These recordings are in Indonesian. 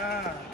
Yeah.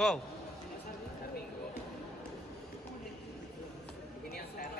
Go. Ini yang saya.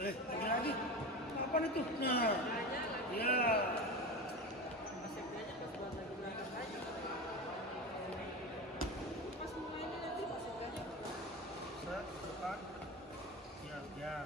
Eh, lagi. Apa itu? Nah. Ya. Set, depan. Ya, ya.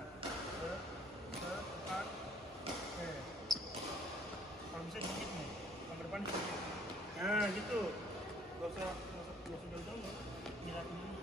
Bisa dikit nih. Depan dikit. Nah, gitu. Gak usah, gak usah, gak usah jauh-jauh. Gila ini.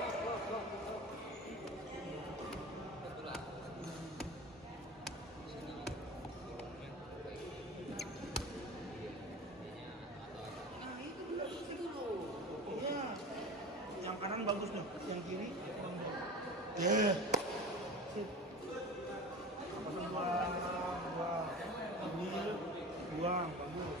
Buang, bagus.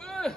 Ya,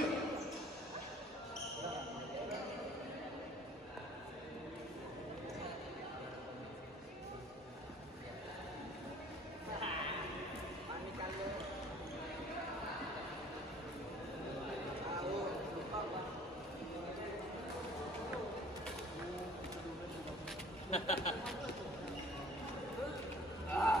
Ah.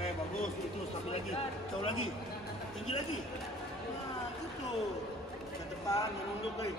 Eh, bagus. Itu, satu lagi. Jauh lagi. tinggi lagi. Nah, gitu. Ke depan, menunduk baik.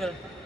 Okay.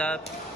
up